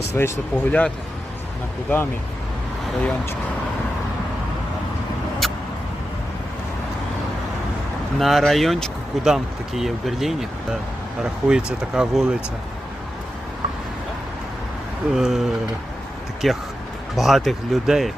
Ось вийшли погуляти на Кудамі райончик. На райончику Кудам такий є в Берліні. Рахується така вулиця е, таких багатих людей.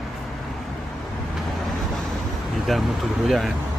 Йдемо тут гуляємо.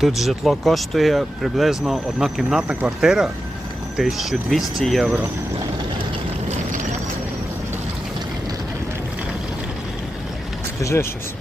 Тут житло коштує приблизно однокімнатна квартира 1200 євро. Скажи щось.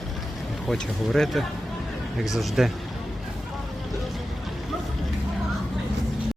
Не хоче говорити, як завжди.